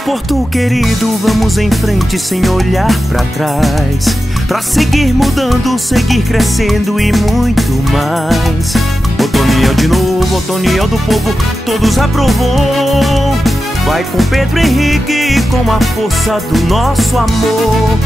Porto querido, vamos em frente sem olhar para trás. Pra seguir mudando, seguir crescendo e muito mais. Otoniel de novo, Otoniel do povo, todos aprovou. Vai com Pedro Henrique com a força do nosso amor.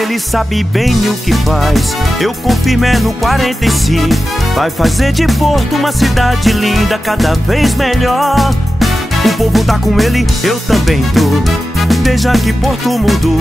Ele sabe bem o que faz, eu confirmo é no 45. Vai fazer de Porto uma cidade linda, cada vez melhor. O povo tá com ele, eu também tô. Veja que Porto mudou,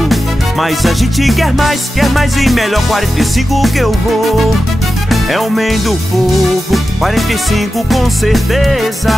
mas a gente quer mais, quer mais e melhor. 45 que eu vou. É o men do povo, 45 com certeza.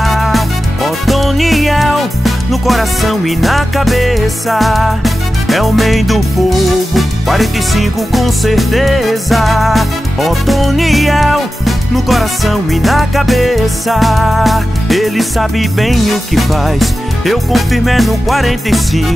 Otoniel no coração e na cabeça. É o men do povo, 45 com certeza. Otoniel no coração e na cabeça. Ele sabe bem o que faz. Eu confirmo é no 45.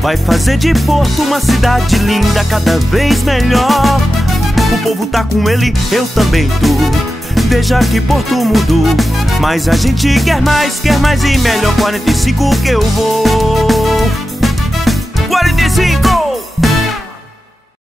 Vai fazer de Porto uma cidade linda, cada vez melhor. O povo tá com ele, eu também tô. Veja que Porto mudou. Mas a gente quer mais, quer mais e melhor. 45 que eu vou.